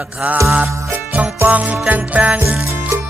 ือขาด ต้องป้องแจงแปง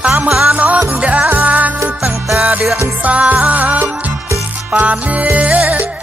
ตามหาน้องแดงตั้งแต่เดือนสามป่านนี้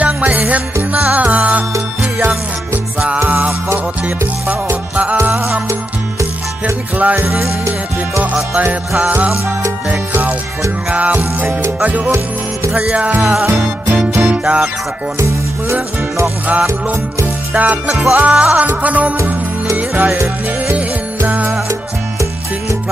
ยังไม่เห็นหน้า ที่ยังอุตส่าห์เฝ้าติดเฝ้าตาม เห็นใครที่ก็แต่ถามได้ข่าวคนงามไปอยู่อยุธยา จากสกลเมืองหนองหานลม จากนครพนม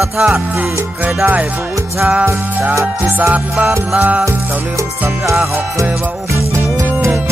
ระธาตุที่เคยได้บูชา จากที่ศาลบ้านนาเจ้าลืมสัญญาเขาเคยเว้าหู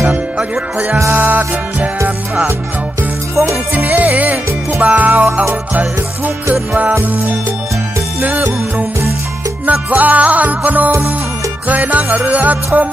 กันอยุธยาดินแดนบ้านเราคงสิมีผู้บ่าวเอาใจทุกคืนวัน ลืมหนุ่มนครพนม เคยนั่งเรือชม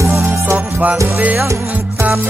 สองฝั่งเลี้ยงกัน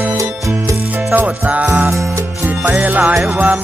เจ้าจากที่ไปหลายวัน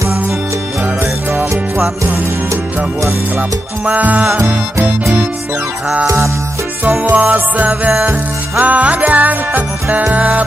เมื่อไรจอมควัน จะหวนกลับมาส่งขาดสวอเสเวหาแดงตั้งแต่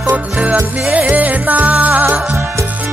ต้นเดือนมีนา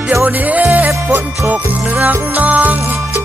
เดี๋ยวนี้ฝนตกเนืองน้อง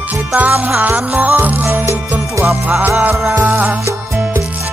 ที่ตามหาน้องจนทั่วภารา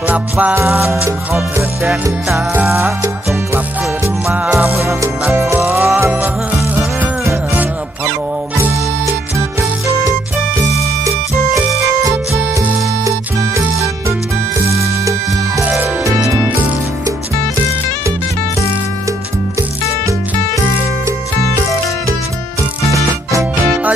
กลับบ้านเขาเถิดแดงจ้าต้องกลับคืนมาเมือง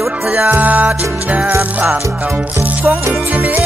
ยุธยาดินแดนบ้านเก่าคงที่มี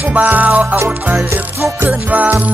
ผู้บ่าวเอาใจทุกคืนวัน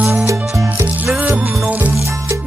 ลืมหนุ่ม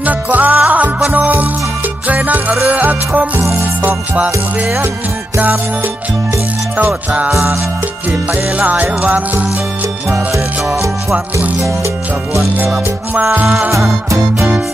นครพนม เคยนั่งเรือชมสองฝั่งเวียงจันเจ้าจากที่ไปหลายวันเมื่อไรจอมควันจะหวนกลับมา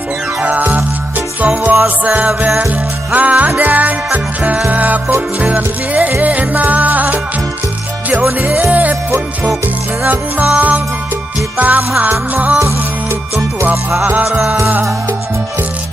ส่งขาดสวเซเว่นหาแดงตั้งแต่ต้นเดือนมีนาเดี๋ยวนี้ฝนตกเนืองน้องที่ตามหาน้องจนทั่วภารา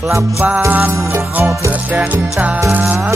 กลับบ้านเฮาเถิดแดงจ้าต้องกลับคืนมา